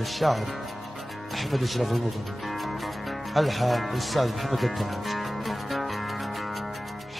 الشاعر أحمد أشرف المضر ألحان الأستاذ محمد التاج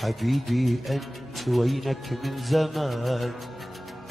حبيبي أنت وينك من زمان؟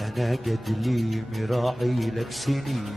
أنا قد لي مراعي لك سنين.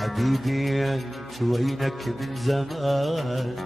حبيبي أنت وينك من زمان؟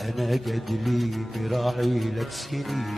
أنا قد لي مراعي لك سنين.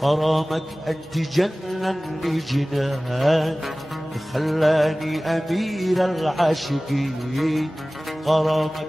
غرامك أنت جنن لي جنان خلاني أمير العاشقين غرامك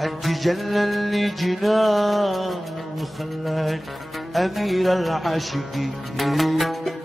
أنت جنن لي جنان وخلاني أمير العاشقين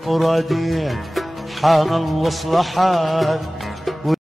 مرادين حان الوصل حان